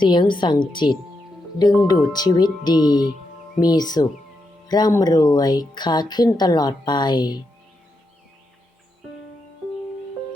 เสียงสั่งจิต ดึงดูดชีวิตดี มีสุข ร่ำรวยขาขึ้นตลอดไป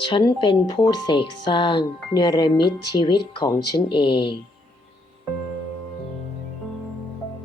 ฉันเป็นผู้เสกสร้างเนรมิตชีวิตของฉันเอง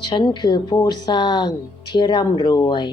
ฉันคือผู้สร้างที่ร่ำรวย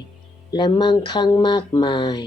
และมั่งคั่งมากมาย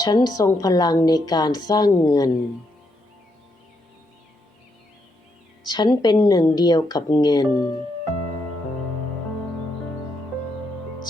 ฉันทรงพลังในการสร้างเงิน ฉันเป็นหนึ่งเดียวกับเงิน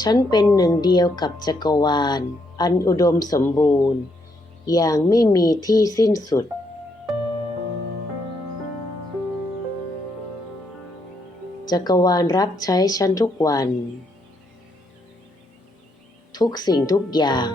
ฉันเป็นหนึ่งเดียวกับจักรวาล อันอุดมสมบูรณ์ อย่างไม่มีที่สิ้นสุด จักรวาลรับใช้ฉันทุกวัน ทุกสิ่งทุกอย่าง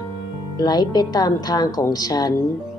ไหลไปตามทางของฉัน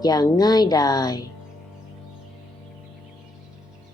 อย่างง่ายดาย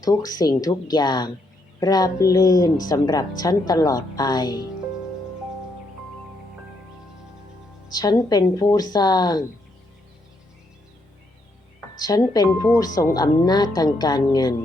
ทุกสิ่งทุกอย่าง ราบลื่นสำหรับฉันตลอดไป ฉันเป็นผู้สร้าง ฉันเป็นผู้ทรงอำนาจทางการเงิน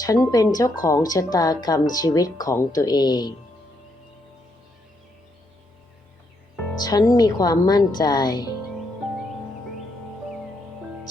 ฉันเป็นเจ้าของชะตากรรมชีวิตของตัวเอง ฉันมีความมั่นใจ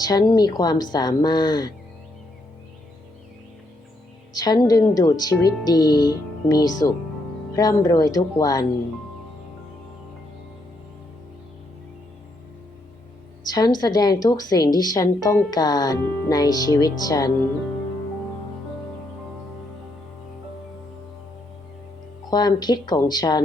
ฉันมีความสามารถ ฉันดึงดูดชีวิตดี มีสุข ร่ำรวยทุกวัน ฉันแสดงทุกสิ่งที่ฉันต้องการในชีวิตฉัน ความคิดของฉัน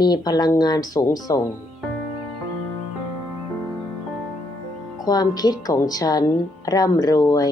มีพลังงานสูงส่ง ความคิดของฉัน ร่ำรวย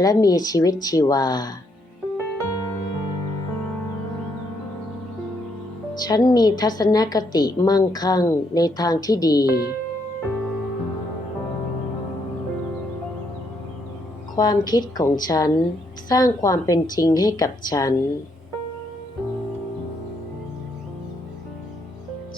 และมีชีวิตชีวา ฉันมีทัศนคติมั่งคั่งในทางที่ดี ความคิดของฉันสร้างความเป็นจริงให้กับฉัน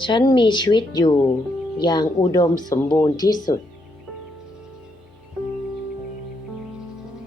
ฉันมีชีวิตอยู่อย่างอุดมสมบูรณ์ที่สุด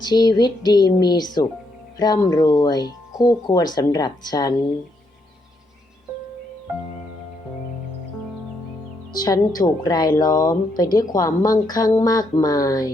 ชีวิตดีมีสุข ร่ำรวย คู่ควรสำหรับฉัน ฉันถูกรายล้อมไปด้วยความมั่งคั่งมากมาย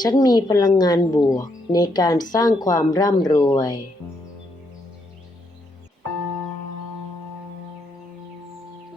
ฉันมีพลังงานบวกในการสร้างความร่ำรวย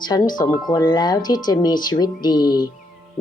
ฉันสมควรแล้วที่จะมีชีวิตดี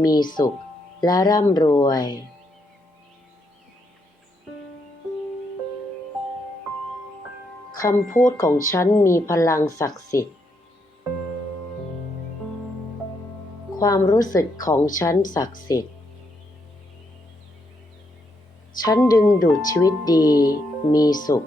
มีสุขและร่ำรวย คำพูดของฉันมีพลังศักดิ์สิทธิ์ ความรู้สึกของฉันศักดิ์สิทธิ์ ฉันดึงดูดชีวิตดี มีสุข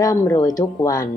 ร่ำรวยทุกวัน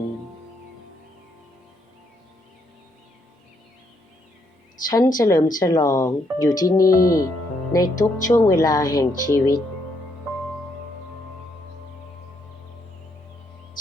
ฉันเฉลิมฉลองอยู่ที่นี่ ในทุกช่วงเวลาแห่งชีวิต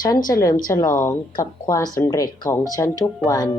ฉันเฉลิมฉลองกับความสำเร็จของฉันทุกวัน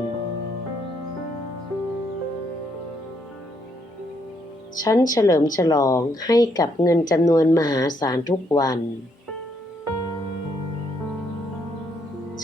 ฉันเฉลิมฉลองให้กับเงินจำนวนมหาศาลทุกวัน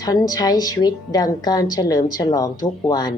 ฉันใช้ชีวิตดังการเฉลิมฉลองทุกวัน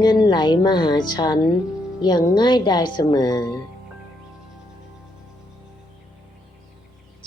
เงินไหลมาหาฉันอย่างง่ายดายเสมอ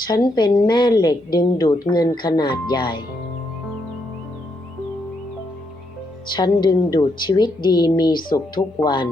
ฉันเป็นแม่เหล็กดึงดูดเงินขนาดใหญ่ ฉันดึงดูดชีวิตดีมีสุขทุกวัน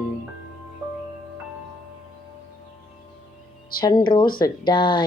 ฉันรู้สึกได้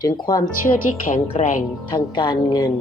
ถึงความเชื่อที่แข็งแกร่งทางการเงิน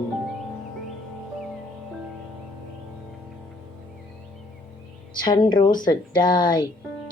ฉันรู้สึกได้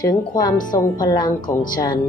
ถึงความทรงพลังของฉัน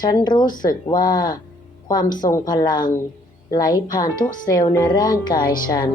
ฉันรู้สึกว่า ความทรงพลังไหลผ่านทุกเซลล์ในร่างกายฉัน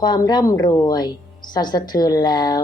ความร่ำรวยสั่นสะเทือนแล้ว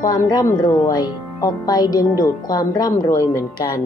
ความร่ำรวยออกไปดึงดูดความร่ำรวยเหมือนกัน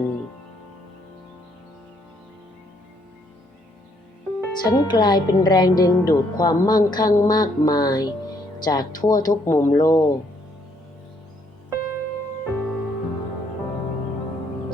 ฉันกลายเป็นแรงดึงดูดความมั่งคั่งมากมาย จากทั่วทุกมุมโลก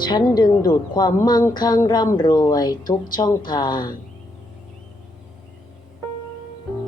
ฉันดึงดูดความมั่งคั่งร่ำรวยทุกช่องทาง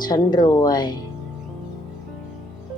ฉันรวย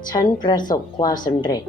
ฉันประสบความสำเร็จ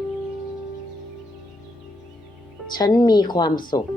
ฉันมีความสุข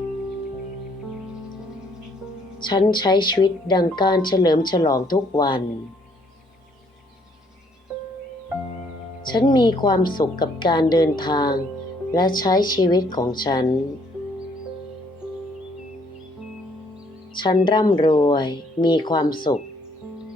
ฉันใช้ชีวิตดังการเฉลิมฉลองทุกวัน ฉันมีความสุขกับการเดินทางและใช้ชีวิตของฉัน ฉันร่ำรวย มีความสุข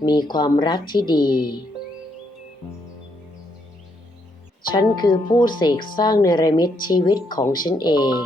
มีความรักที่ดี ฉันคือผู้เสกสร้างเนรมิตชีวิตของฉันเอง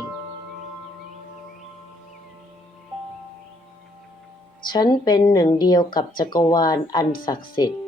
ฉันเป็นหนึ่งเดียวกับจักรวาลอันศักดิ์สิทธิ์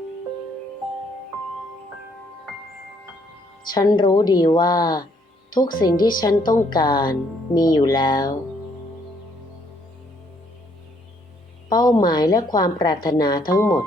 ฉันรู้ดีว่า ทุกสิ่งที่ฉันต้องการมีอยู่แล้ว เป้าหมายและความปรารถนาทั้งหมด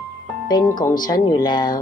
เป็นของฉันอยู่แล้ว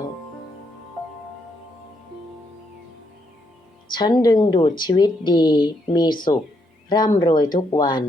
ฉันดึงดูดชีวิตดีมีสุข ร่ำรวยทุกวัน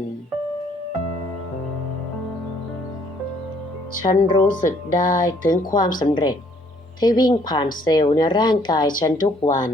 ฉันรู้สึกได้ถึงความสำเร็จที่วิ่งผ่านเซลล์ในร่างกายฉันทุกวัน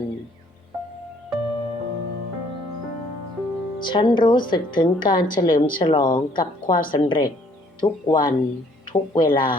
ฉันรู้สึกถึงการเฉลิมฉลองกับความสำเร็จทุกวันทุกเวลา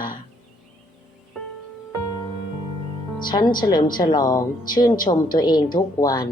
ฉันเฉลิมฉลองชื่นชมตัวเองทุกวัน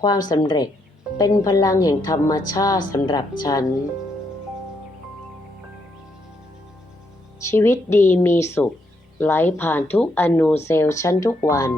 ความสำเร็จเป็นพลังแห่งธรรมชาติสำหรับฉัน ชีวิตดีมีสุข ไหลผ่านทุกอนูเซลล์ฉันทุกวัน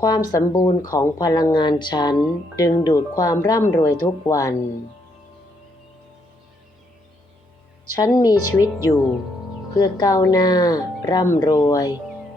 ความสมบูรณ์ของพลังงานฉันดึงดูดความร่ำรวยทุกวัน ฉันมีชีวิตอยู่ เพื่อก้าวหน้า ร่ำรวย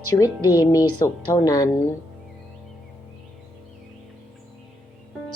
ชีวิตดีมีสุขเท่านั้น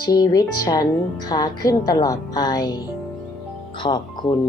ชีวิตฉันขาขึ้นตลอดไป ขอบคุณ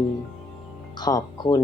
ขอบคุณ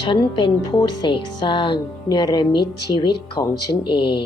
ฉันเป็นผู้เสกสร้างเนรมิตชีวิตของฉันเอง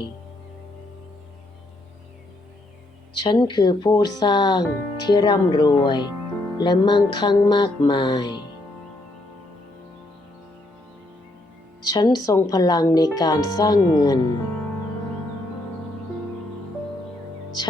ฉันคือผู้สร้างที่ร่ำรวยและมั่งคั่งมากมาย ฉันทรงพลังในการสร้างเงิน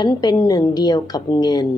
ฉันเป็นหนึ่งเดียวกับเงิน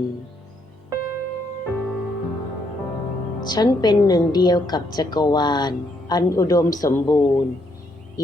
ฉันเป็นหนึ่งเดียวกับจักรวาล อันอุดมสมบูรณ์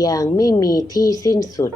อย่างไม่มีที่สิ้นสุด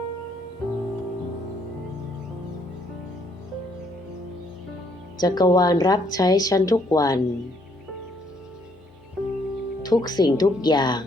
จักรวาลรับใช้ฉันทุกวัน ทุกสิ่งทุกอย่าง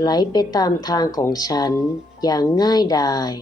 ไหลไปตามทางของฉันอย่างง่ายดาย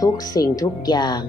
ทุกสิ่งทุกอย่าง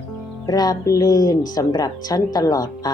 ราบลื่นสำหรับฉันตลอดไป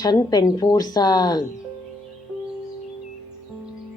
ฉันเป็นผู้สร้าง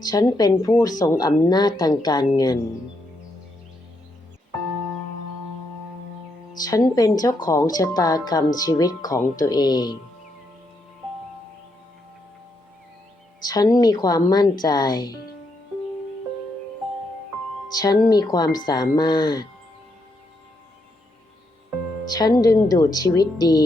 ฉันเป็นผู้ทรงอำนาจทางการเงิน ฉันเป็นเจ้าของชะตากรรมชีวิตของตัวเองฉันมีความมั่นใจ ฉันมีความสามารถ ฉันดึงดูดชีวิตดี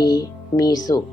มีสุข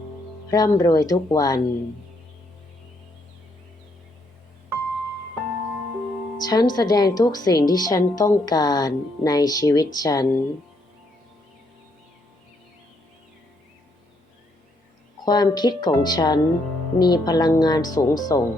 ร่ำรวยทุกวัน ฉันแสดงทุกสิ่งที่ฉันต้องการในชีวิตฉัน ความคิดของฉันมีพลังงานสูงส่ง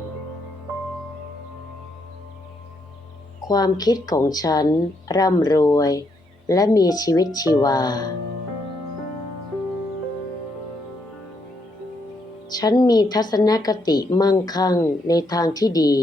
ความคิดของฉันร่ำรวย และมีชีวิตชีวา ฉันมีทัศนคติมั่งคั่งในทางที่ดี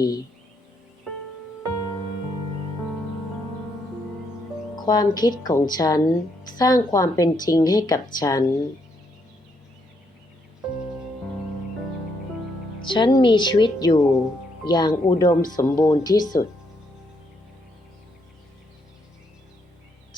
ความคิดของฉันสร้างความเป็นจริงให้กับฉัน ฉันมีชีวิตอยู่อย่างอุดมสมบูรณ์ที่สุด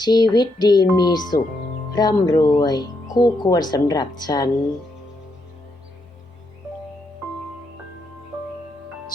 ชีวิตดีมีสุข ร่ำรวย คู่ควรสำหรับฉัน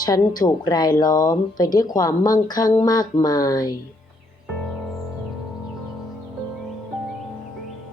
ฉันถูกรายล้อมไปด้วยความมั่งคั่งมากมาย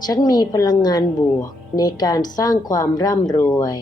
ฉันมีพลังงานบวกในการสร้างความร่ำรวย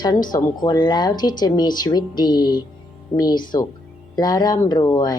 ฉันสมควรแล้วที่จะมีชีวิตดี มีสุขและร่ำรวย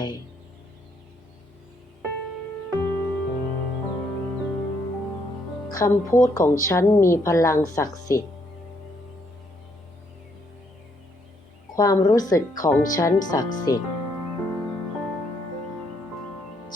คำพูดของฉันมีพลังศักดิ์สิทธิ์ ความรู้สึกของฉันศักดิ์สิทธิ์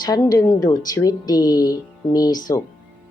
ฉันดึงดูดชีวิตดี มีสุข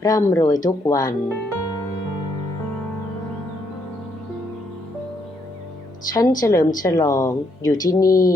ร่ำรวยทุกวัน ฉันเฉลิมฉลองอยู่ที่นี่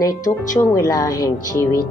ในทุกช่วงเวลาแห่งชีวิต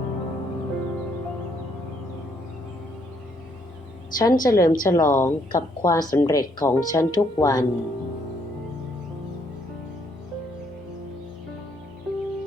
ฉันเฉลิมฉลองกับความสำเร็จของฉันทุกวัน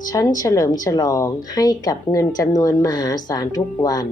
ฉันเฉลิมฉลองให้กับเงินจำนวนมหาศาลทุกวัน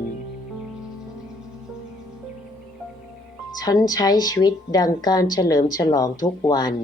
ฉันใช้ชีวิตดังการเฉลิมฉลองทุกวัน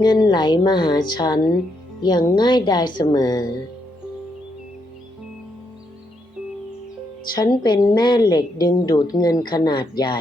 เงินไหลมาหาฉันอย่างง่ายดายเสมอ ฉันเป็นแม่เหล็กดึงดูดเงินขนาดใหญ่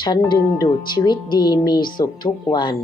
ฉันดึงดูดชีวิตดีมีสุขทุกวัน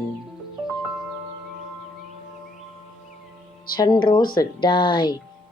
ฉันรู้สึกได้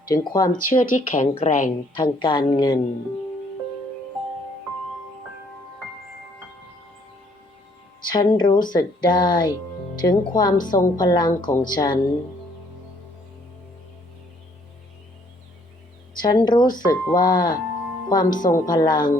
ถึงความเชื่อที่แข็งแกร่งทางการเงิน ฉันรู้สึกได้ถึงความทรงพลังของฉัน ฉันรู้สึกว่า ความทรงพลัง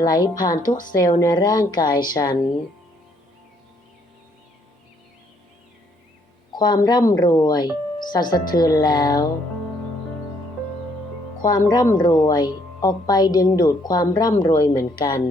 ไหลผ่านทุกเซลล์ในร่างกายฉัน ความร่ำรวยสันสะเทือนแล้ว ความร่ำรวยออกไปดึงดูดความร่ำรวยเหมือนกัน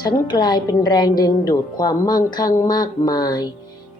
ฉันกลายเป็นแรงดึงดูดความมั่งคั่งมากมาย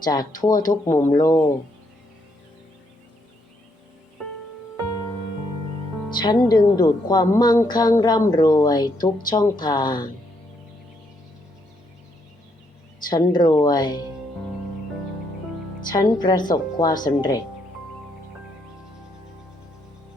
จากทั่วทุกมุมโลก ฉันดึงดูดความมั่งคั่งร่ำรวยทุกช่องทาง ฉันรวย ฉันประสบความสำเร็จ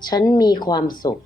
ฉันมีความสุข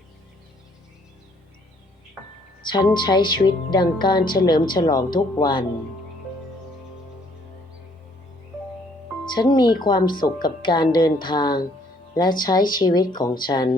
ฉันใช้ชีวิตดังการเฉลิมฉลองทุกวัน ฉันมีความสุขกับการเดินทางและใช้ชีวิตของฉัน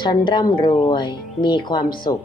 ฉันร่ำรวย มีความสุข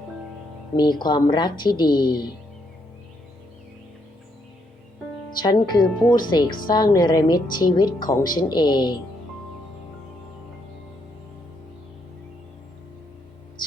มีความรักที่ดี ฉันคือผู้เสกสร้างเนรมิตชีวิตของฉันเอง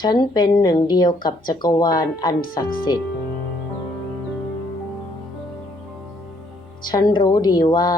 ฉันเป็นหนึ่งเดียวกับจักรวาลอันศักดิ์สิทธิ์ ฉันรู้ดีว่า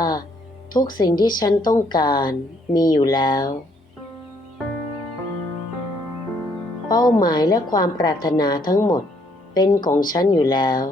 ทุกสิ่งที่ฉันต้องการมีอยู่แล้ว เป้าหมายและความปรารถนาทั้งหมดเป็นของฉันอยู่แล้ว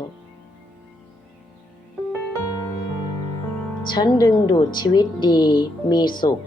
ฉันดึงดูดชีวิตดีมีสุข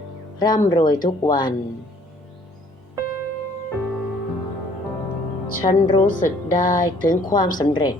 ร่ำรวยทุกวัน ฉันรู้สึกได้ถึงความสำเร็จ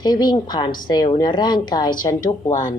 ที่วิ่งผ่านเซลล์ในร่างกายฉันทุกวัน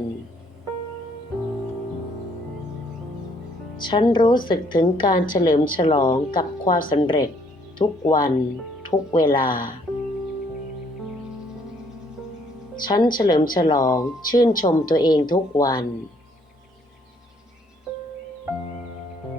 ฉันรู้สึกถึงการเฉลิมฉลองกับความสำเร็จทุกวันทุกเวลา ฉันเฉลิมฉลองชื่นชมตัวเองทุกวัน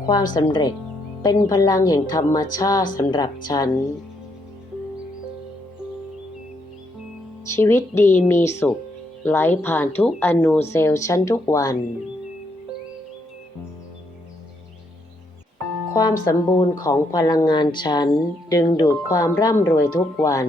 ความสำเร็จเป็นพลังแห่งธรรมชาติสำหรับฉัน ชีวิตดีมีสุข ไหลผ่านทุกอนูเซลล์ฉันทุกวัน ความสมบูรณ์ของพลังงานฉันดึงดูดความร่ำรวยทุกวัน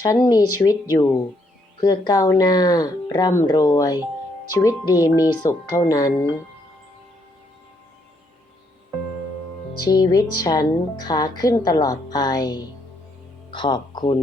ฉันมีชีวิตอยู่ เพื่อก้าวหน้า ร่ำรวย ชีวิตดีมีสุขเท่านั้นชีวิตฉันขาขึ้นตลอดไป ขอบคุณ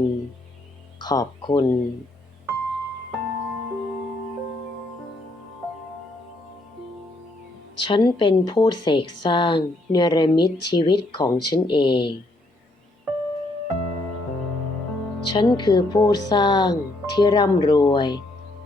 ขอบคุณ ฉันเป็นผู้เสกสร้างเนรมิตชีวิตของฉันเอง ฉันคือผู้สร้างที่ร่ำรวย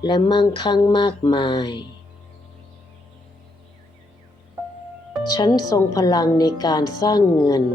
และมั่งคั่งมากมาย ฉันทรงพลังในการสร้างเงิน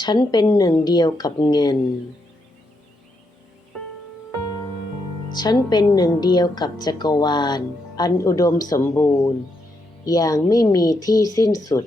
ฉันเป็นหนึ่งเดียวกับเงิน ฉันเป็นหนึ่งเดียวกับจักรวาล อันอุดมสมบูรณ์ อย่างไม่มีที่สิ้นสุด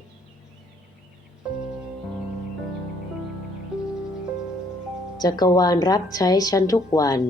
จักรวาลรับใช้ฉันทุกวัน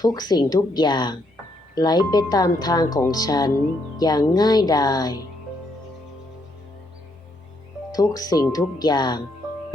ทุกสิ่งทุกอย่างไหลไปตามทางของฉันอย่างง่ายดาย ทุกสิ่งทุกอย่าง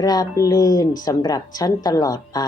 ราบลื่นสำหรับฉันตลอดไป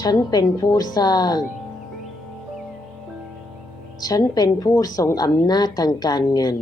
ฉันเป็นผู้สร้าง ฉันเป็นผู้ทรงอำนาจทางการเงิน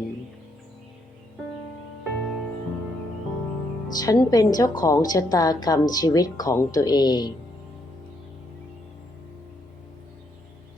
ฉันเป็นเจ้าของชะตากรรมชีวิตของตัวเอง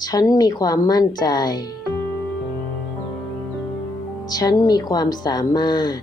ฉันมีความมั่นใจ ฉันมีความสามารถ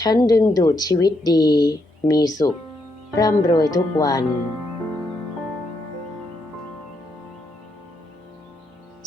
ฉันดึงดูดชีวิตดี มีสุข ร่ำรวยทุกวัน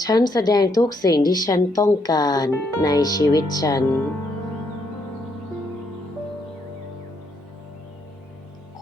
ฉันแสดงทุกสิ่งที่ฉันต้องการในชีวิตฉัน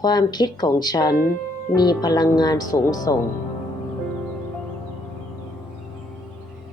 ความคิดของฉันมีพลังงานสูงส่ง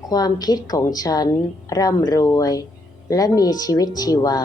ความคิดของฉันร่ำรวย และมีชีวิตชีวา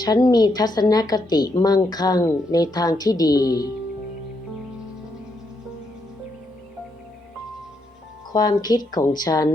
ฉันมีทัศนคติมั่งคั่งในทางที่ดี ความคิดของฉัน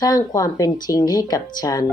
สร้างความเป็นจริงให้กับฉัน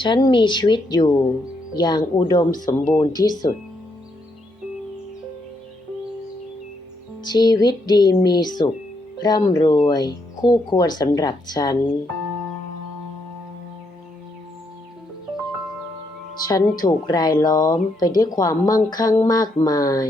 ฉันมีชีวิตอยู่อย่างอุดมสมบูรณ์ที่สุด ชีวิตดีมีสุข ร่ำรวย คู่ควรสำหรับฉัน ฉันถูกรายล้อมไปด้วยความมั่งคั่งมากมาย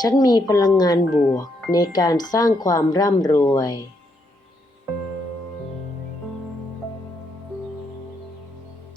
ฉันมีพลังงานบวกในการสร้างความร่ำรวย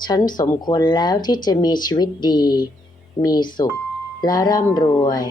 ฉันสมควรแล้วที่จะมีชีวิตดี มีสุขและร่ำรวย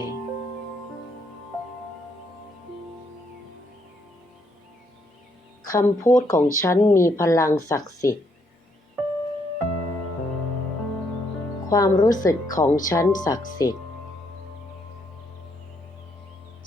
คำพูดของฉันมีพลังศักดิ์สิทธิ์ ความรู้สึกของฉันศักดิ์สิทธิ์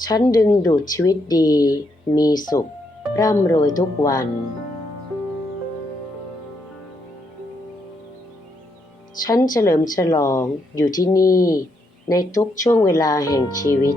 ฉันดึงดูดชีวิตดี มีสุข ร่ำรวยทุกวัน ฉันเฉลิมฉลองอยู่ที่นี่ ในทุกช่วงเวลาแห่งชีวิต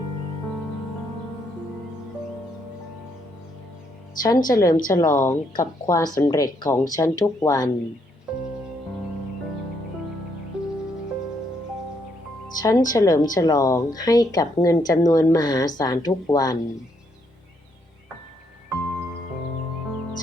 ฉันเฉลิมฉลองกับความสำเร็จของฉันทุกวัน ฉันเฉลิมฉลองให้กับเงินจำนวนมหาศาลทุกวัน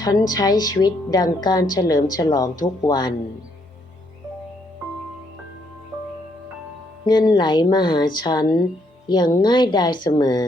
ฉันใช้ชีวิตดังการเฉลิมฉลองทุกวัน เงินไหลมาหาฉันอย่างง่ายดายเสมอ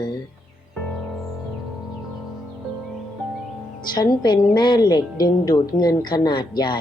ฉันเป็นแม่เหล็กดึงดูดเงินขนาดใหญ่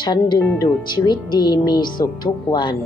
ฉันดึงดูดชีวิตดีมีสุขทุกวัน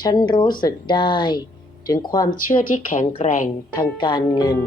ฉันรู้สึกได้ถึงความเชื่อที่แข็งแกร่งทางการเงิน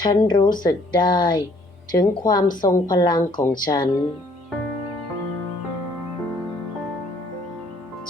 ฉันรู้สึกได้ถึงความทรงพลังของฉัน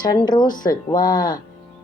ฉันรู้สึกว่า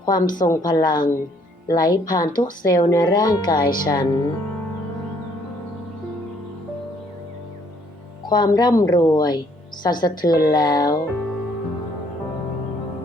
ความทรงพลังไหลผ่านทุกเซลล์ในร่างกายฉัน ความร่ำรวย สั่นสะเทือนแล้ว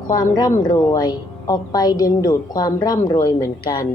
ความร่ำรวยออกไปดึงดูดความร่ำรวยเหมือนกัน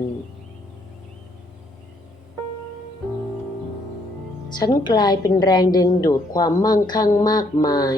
ฉันกลายเป็นแรงดึงดูดความมั่งคั่งมากมาย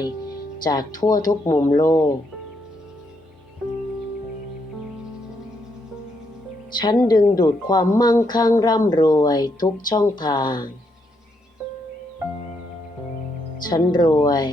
จากทั่วทุกมุมโลก ฉันดึงดูดความมั่งคั่งร่ำรวยทุกช่องทาง ฉันรวย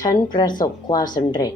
ฉันประสบความสำเร็จ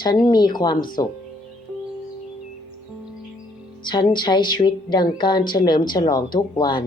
ฉันมีความสุข ฉันใช้ชีวิตดังการเฉลิมฉลองทุกวัน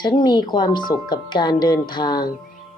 ฉันมีความสุขกับการเดินทาง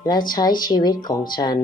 และใช้ชีวิตของฉัน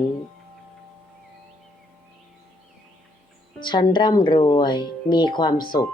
ฉันร่ำรวย มีความสุข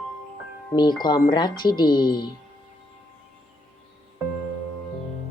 มีความรักที่ดี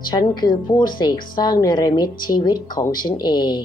ฉันคือผู้เสกสร้างเนรมิตชีวิตของฉันเอง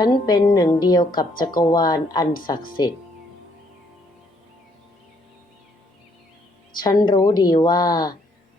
ฉันเป็นหนึ่งเดียวกับจักรวาลอันศักดิ์สิทธิ์ ฉันรู้ดีว่า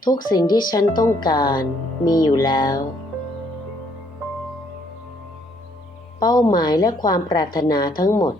ทุกสิ่งที่ฉันต้องการมีอยู่แล้ว เป้าหมายและความปรารถนาทั้งหมด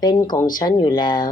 เป็นของฉันอยู่แล้ว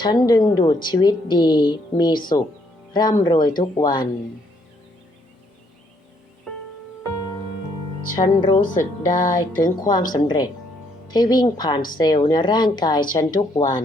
ฉันดึงดูดชีวิตดีมีสุข ร่ำรวยทุกวัน ฉันรู้สึกได้ถึงความสำเร็จที่วิ่งผ่านเซลล์ในร่างกายฉันทุกวัน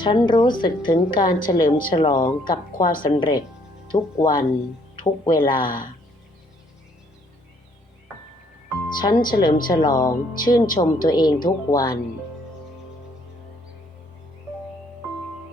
ฉันรู้สึกถึงการเฉลิมฉลองกับความสำเร็จทุกวันทุกเวลา ฉันเฉลิมฉลองชื่นชมตัวเองทุกวัน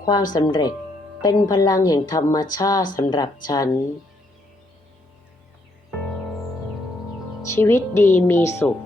ความสำเร็จเป็นพลังแห่งธรรมชาติสำหรับฉัน ชีวิตดีมีสุข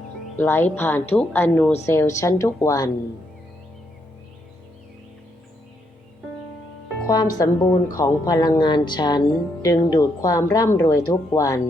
ไหลผ่านทุกอนูเซลล์ฉันทุกวัน ความสมบูรณ์ของพลังงานฉันดึงดูดความร่ำรวยทุกวัน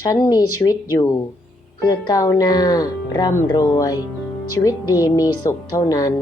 ฉันมีชีวิตอยู่ เพื่อก้าวหน้า ร่ำรวย ชีวิตดีมีสุขเท่านั้น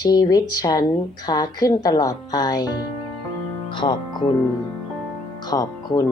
ชีวิตฉันขาขึ้นตลอดไป ขอบคุณ ขอบคุณ